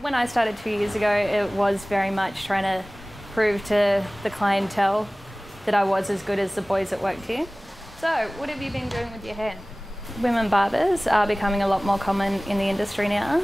When I started two years ago, it was very much trying to prove to the clientele that I was as good as the boys that worked here. So, what have you been doing with your hair? Women barbers are becoming a lot more common in the industry now.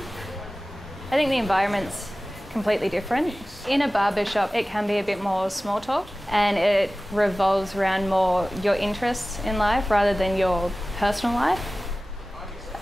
I think the environment's completely different. In a barber shop, it can be a bit more small talk and it revolves around more your interests in life rather than your personal life.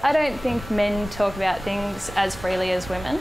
I don't think men talk about things as freely as women.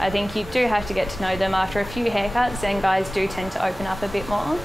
I think you do have to get to know them after a few haircuts, and guys do tend to open up a bit more.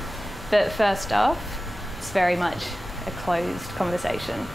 But first off, it's very much a closed conversation.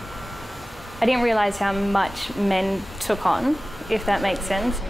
I didn't realise how much men took on, if that makes sense.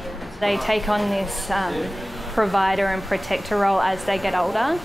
They take on this um, provider and protector role as they get older.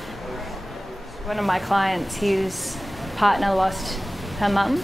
One of my clients, his partner lost her mum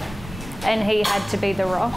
and he had to be the rock.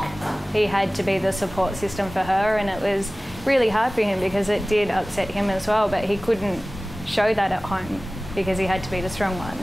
He had to be the support system for her and it was really hard for him because it did upset him as well, but he couldn't show that at home because he had to be the strong one.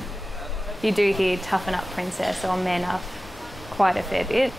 You do hear toughen up princess or man up quite a fair bit.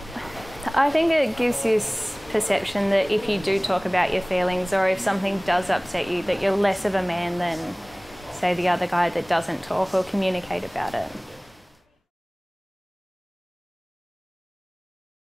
I think it gives this perception that if you do talk about your feelings or if something does upset you, that you're less of a man than, say, the other guy that doesn't talk or communicate about it.